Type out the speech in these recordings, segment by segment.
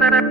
Purchase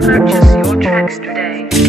Purchase your tracks today.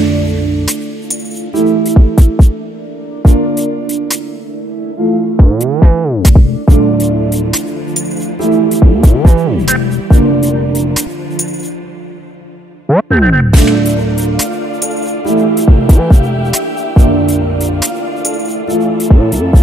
Purchase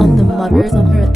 on the mothers on her.